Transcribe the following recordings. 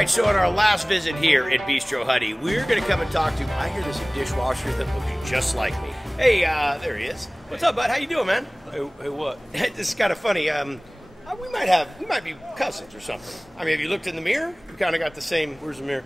right, so on our last visit here at Bistro Huddy, we're going to come and talk to. I hear there's a dishwasher that looks just like me. Hey, uh, there he is. What's up, bud? How you doing, man? Hey, hey what? this is kind of funny. Um, uh, we might have, we might be cousins or something. I mean, have you looked in the mirror? We kind of got the same. Where's the mirror?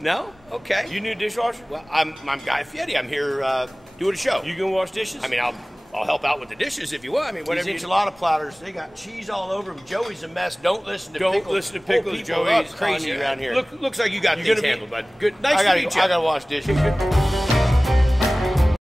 No? Okay. You new dishwasher? well, I'm, I'm Guy Fieri. I'm here uh, doing a show. You can wash dishes? I mean, I'll, I'll help out with the dishes if you want. I mean, whatever. These you- enchilada platters, They got cheese all over them. Joey's a mess. Don't listen to Don't pickles. listen to pickles, people Joey's crazy around here. Look- looks like you got You're things gonna be- handled, bud. Good. Nice I to gotta, meet you. I gotta wash dishes.